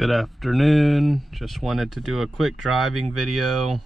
Good afternoon. Just wanted to do a quick driving video.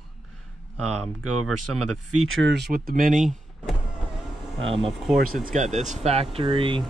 Um, go over some of the features with the Mini. Um, of course, it's got this factory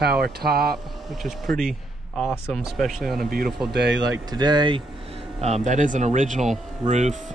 power top, which is pretty awesome, especially on a beautiful day like today. Um, that is an original roof.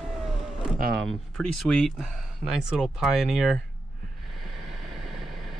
Um, pretty sweet. Nice little Pioneer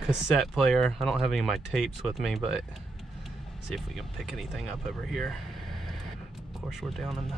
cassette player. I don't have any of my tapes with me, but see if we can pick anything up over here. Of course, we're down in the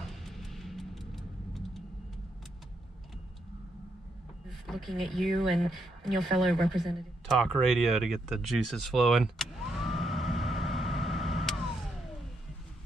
looking at you and, and your fellow representative. talk radio to get the juices flowing.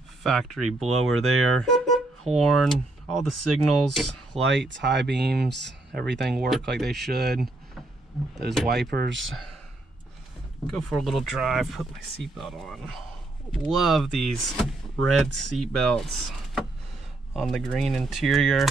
Factory blower there, horn, all the signals, lights, high beams, everything work like they should. Those wipers. Go for a little drive, put my seatbelt on. Love these red seat belts on the green interior.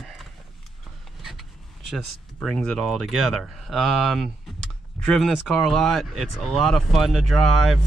Just brings it all together. Um, driven this car a lot. It's a lot of fun to drive.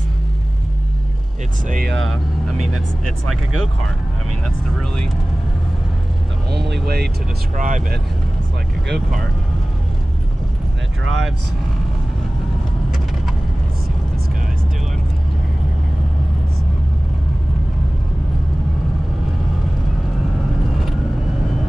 It's a, uh, I mean, it's it's like a go-kart. I mean, that's the really the only way to describe it. It's like a go-kart. That drives. Let's see what this guy's doing.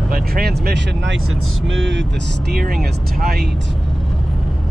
But transmission nice and smooth. The steering is tight.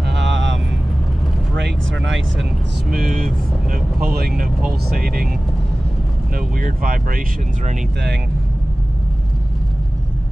Um, brakes are nice and smooth, no pulling, no pulsating, no weird vibrations or anything.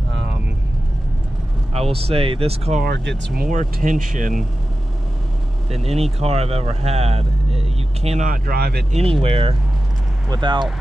Um, I will say this car gets more attention than any car I've ever had. Uh, You cannot drive it anywhere without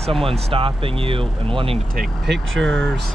someone stopping you and wanting to take pictures,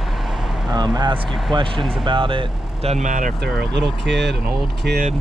um, ask you questions about it. Doesn't matter if they're a little kid, an old kid.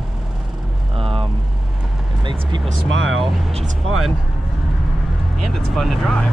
Um, it makes people smile, which is fun, and it's fun to drive.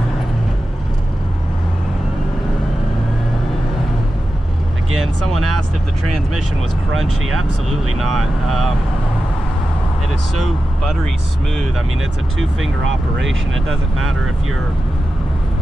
Again, someone asked if the transmission was crunchy. Absolutely not. Um, it is so buttery smooth. I mean, it's a two-finger operation. It doesn't matter if you're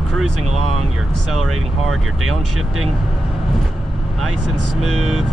cruising along, you're accelerating hard, you're downshifting. Nice and smooth.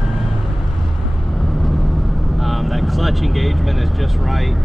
Um, that clutch engagement is just right.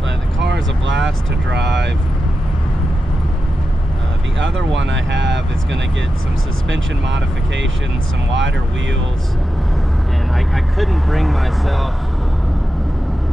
But the car is a blast to drive. Uh, the other one I have is going to get some suspension modifications, some wider wheels, and I, I couldn't bring myself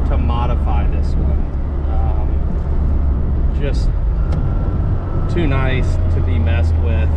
to modify this one. Um, just too nice to be messed with.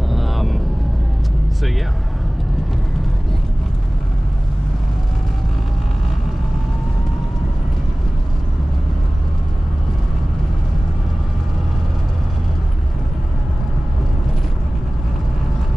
Um, so yeah.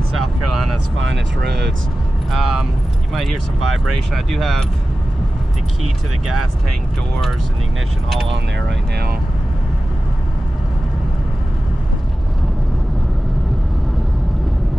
South Carolina's finest roads. Um, you might vibration. I do have the key to the gas tank doors and the ignition all on there right now.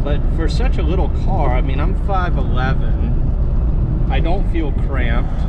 But for such a little car, I mean, I'm 5'11". I don't feel cramped.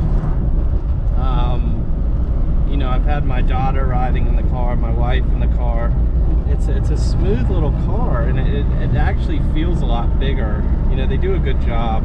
Um, you know, I've had my daughter riding in the car, my wife in the car. It's it's a smooth little car, and it, it actually feels a lot bigger. You know, they do a good job.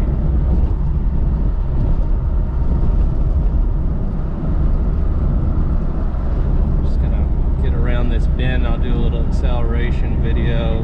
Just gonna get around this bend. I'll do a little acceleration video.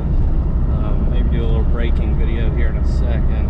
Um, maybe do a little braking video here in a second.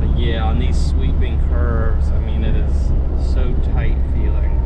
But yeah, on these sweeping curves, I mean, it is so tight feeling.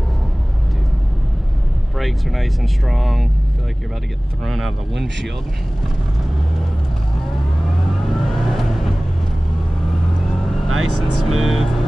Dude, brakes are nice and strong. I feel like you're about to get thrown out of the windshield. Nice and smooth.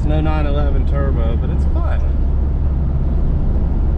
It's no 911 turbo, but it's fun.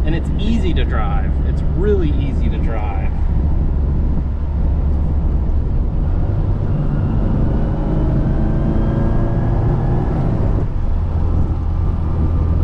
And it's easy to drive. It's really easy to drive.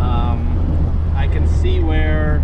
Um, I can see where,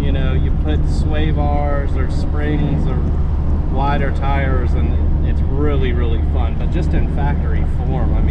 you know, you put sway bars or springs or wider tires and it's really, really fun. But just in factory form, I mean,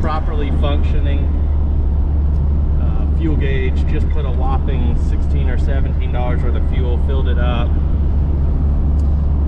properly functioning. Uh, fuel gauge just put a whopping 16 or 17 dollars worth of fuel, filled it up.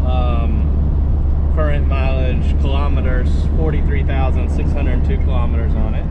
Um, current mileage, kilometers, 43,602 kilometers on it.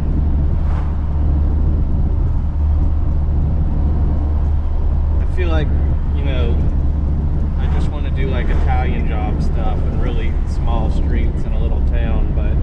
I feel like, you know, I just want to do like Italian job stuff and really small streets in a little town, but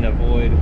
trying to avoid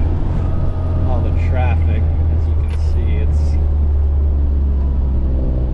all the traffic. As you can see, it's.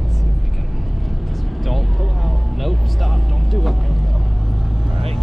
Let's see if we can. Just don't pull out. Nope, stop. Don't do it. All right.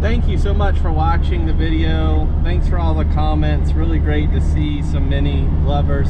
Thank you so much for watching the video. Thanks for all the comments. Really great to see so many lovers.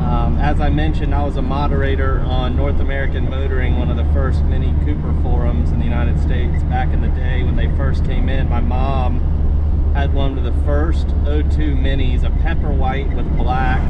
Um, as I mentioned, I was a moderator on North American Motoring, one of the first Mini Cooper forums in the United States back in the day when they first came in. My mom had one of the first O2 Minis, a pepper white with black.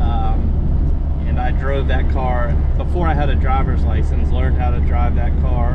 Um, and I drove that car before I had a driver's license, learned how to drive that car.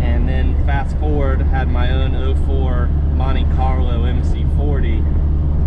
And then fast forward, had my own 04 Monte Carlo MC40.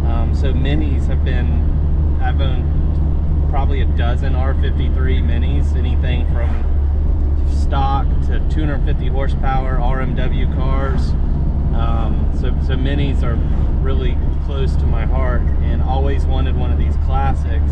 Um, so minis have been, I've owned probably a dozen R53 minis, anything from stock to 250 horsepower RMW cars. Um, so, so minis are really close to my heart and always wanted one of these classics.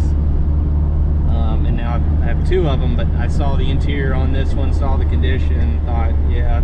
Um, and now I have two of them, but I saw the interior on this one, saw the condition, thought, yeah,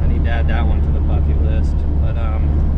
I need to add that one to the bucket list. But um,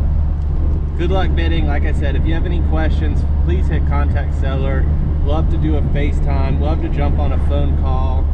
good luck bidding. Like I said, if you have any questions, please hit contact seller. Love to do a FaceTime. Love to jump on a phone call,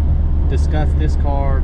discuss this car,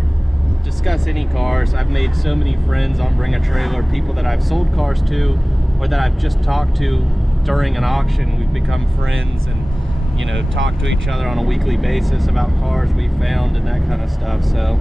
discuss any cars. I've made so many friends on Bring a Trailer, people that I've sold cars to or that I've just talked to during an auction. We've become friends and you know talk to each other on a weekly basis about cars we found and that kind of stuff. So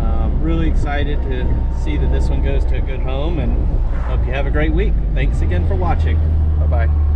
um, really excited to see that this one goes to a good home and hope you have a great week. Thanks again for watching. Bye bye.